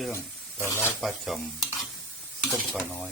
รื่องปลาร้าปลาจอมต้มปลาน้อย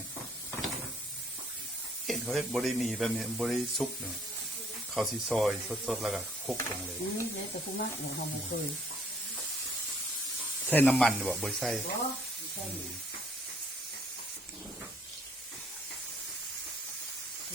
เห็นเขาเห็นบริมีแบบนี้บริซุปเนาะเขาซีซอยสดๆแล้วก็คลุกลงเลยอืมเดี๋ยวแต่ผู้มากหนูทำไม่เคยใส่น้ำมันบ่บริใส่บ่ใช่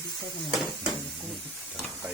ไม่ใช่มันหลายกูตะไคร้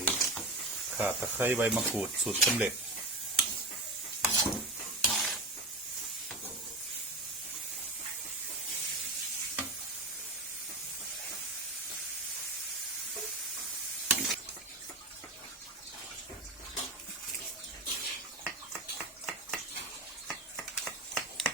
ข่าตะไคร้ใบมะกรูดสูตรสำเร็จ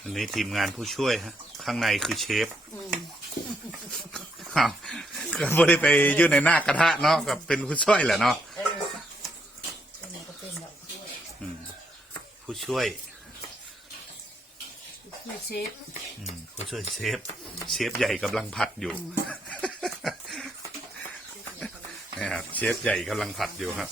อันนี้ทีมงานผู้ช่วยฮะ ข้างในคือเชฟอืมครับก็ไม่ได้ไปยื่นในหน้ากระทะเนาะกับเป็นผู้ช่วยแหละเนาะเออเป็นไงก็เป็นแบบด้วยอืมผู้ช่วยคือเชฟอืมผู้ช่วยเชฟ เชฟใหญ่กำลังผัดอยู่นะครับเชฟใหญ่กำลังผัดอยู่ครับ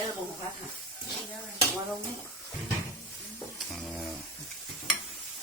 เดี๋ยวเราบอกว่าค่ะมาลงนี่อ่า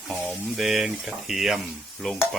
หอมแดงกระเทียมลงไป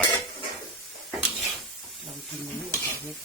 ลองกินนี่ใส่เฮ็ด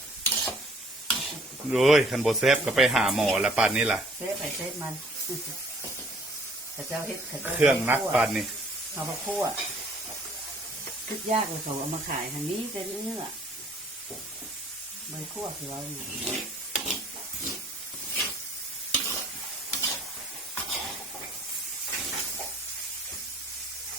โดยคันโบเซฟก็ไปหาหมอละปันนี่ล่ะเซฟไปเซฟมันข้าเจ้าเฮ็ดข้าเจ้าเครื่องนักปันนี่เอามาคั่วคึกยากเลยเขาเอามาขายทางนี้เป็นเนื้อไม่คั่วคือเราเนี่ย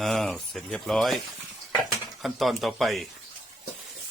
อ้าวเสร็จเรียบร้อย ขั้นตอนต่อไป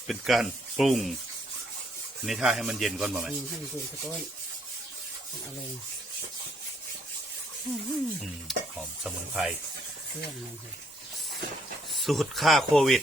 เป็นการปรุงอันนี้ถ้าให้มันเย็นก่อนบ่ไหมอืมให้มันเป็นสะก้อยเอาลงอืมหอมสมุนไพรเครื่องมันเลยสูตรฆ่าโควิด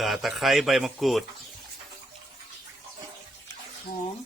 ข่าตะไคร้ใบมะกรูด หอม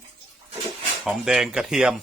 หอมแดงกระเทียม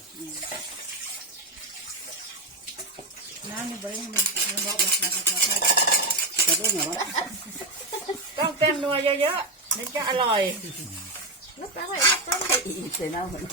น้ำนี่บริให้มันมันบอกราคาราคาราคาจะได้เหนียวะต้องแป้งนัวเยอะๆมันจะอร่อยแล้วแป้งไว้แป้งใส่อีกใส่น้ำเหมือน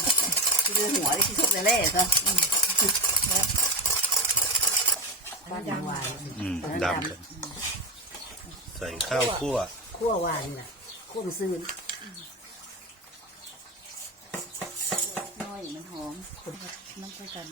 ที่ดูหัวที่ชุบเล่ๆซะบ้านยังหวานอืมดำใส่ข้าวคั่วคั่วหวานน่ะคั่วมันซื่นน้อยมันหอมคนน้ำใส่กัน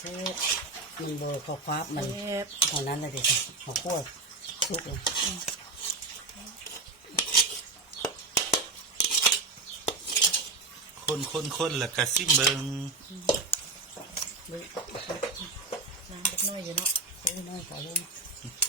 เชฟมันโดยข้าวฟ้ามันเทปเท่านั้นเลยดิข้าวคั่วชุบเลยคนคนคนแล้วก็ซิมเบิงน้ำเล็กน้อยอยู่เนาะเอ้ยน้อยกว่าลูก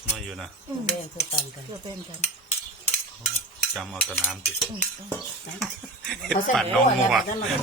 น้อยอยู่นะแบ่งเพื่อปันกันเพื่อเป็นกันจำเอาแตะน้ำติดเขาใส่ปั่นน้องงัวนั่นมันก็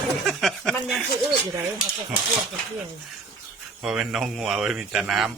มันยังคืออืดอยู่เลยเขาจะเขาคั่วเขาเคี่ยว เพราะเป็นน้องงัวไว้มีแต่น้ำ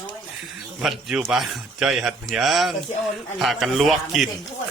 น้อยๆน่ะบัดอยู่บ้านจ้อยหัดยังก็สิเอาอัพากันลวกกินเต็มถ้วย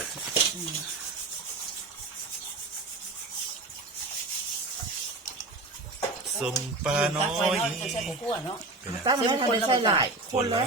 สมปลาน้อตักไว้ยเนาะไม่ใช่ข้าวคั่วเนาะเป็นไงตั้งไม่คนใส่หลายคนเลย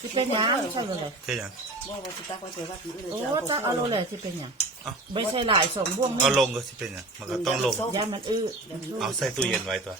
ที่เป็นหยังใช่เลยใช่ยังบ่ว่าสิตักไว้เดี๋ยวว่าสิอื่นโอ้จะเอาจะข้าวเอาคั่วโลเลยที่เป็นหยัง เอ้า ไม่ใช่หลายสองบ่วงเอาลงก็สิเป็นยังมันก็ต้องลง ยามันอืดเอาใส่ตู้เย็นไว้ตัว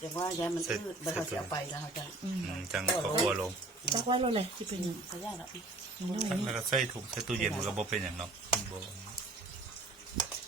แต่ว่ายามันอืดบ่เขาสิเอาไปแล้วเขาจะอืมจังก็กลัวลงตักไว้โลเลยที่เป็นหยังเขาย่างแล้วอีกแล้วก็ใส่ถุงใส่ตู้เย็นมันก็บ่เป็นอย่างเนาะบ่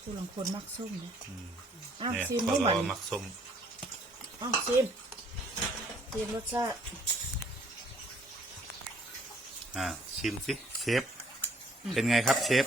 ผู้ลังคนมักส้มเลยอืมอ้าวเนี่ยซีมเพดูราะเหมืเราอนมักส้มอ้าวซีมซีมรสชาติอ่าชิมสิเชฟเป็นไงครับเชฟ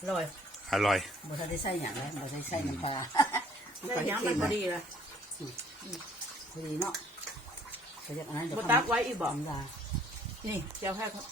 อร่อยอร่อยบ่ทันได้ใส่หยังแล้วบ่ได้ใส่น้ำปลาใส่หยังมันพอดีเลยพอดีเนาะเขาเรียกอันนั้นเดี๋ยวบตักไว้อีกบอกธรรมดานี่เจ้าแค่เขา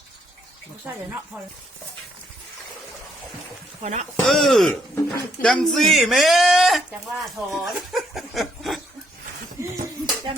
ใช่เลยเนาะพอแล้วพอเนาะเออจังสิแม่จังว่าถอน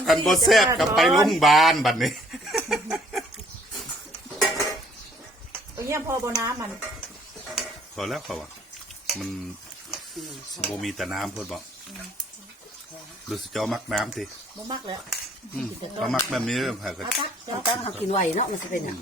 กันบ่แซ่บกับไปโรงพยาบาลบัดนี้โอ้ยเนี่ยพอบน้ำมัน พอแล้วเขาอะ มันโบมีแต่น้ำเพื่อนบอกดูสิเจ้ามักน้ำสิบ่มักแล้วเรามักแบบนี้ผ่ากันเอาตักเขากินไวเนาะมันจะเป็นอะ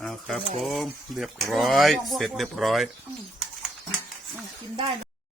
เอาครับผมเรียบร้อย เสร็จเรียบร้อยกินได้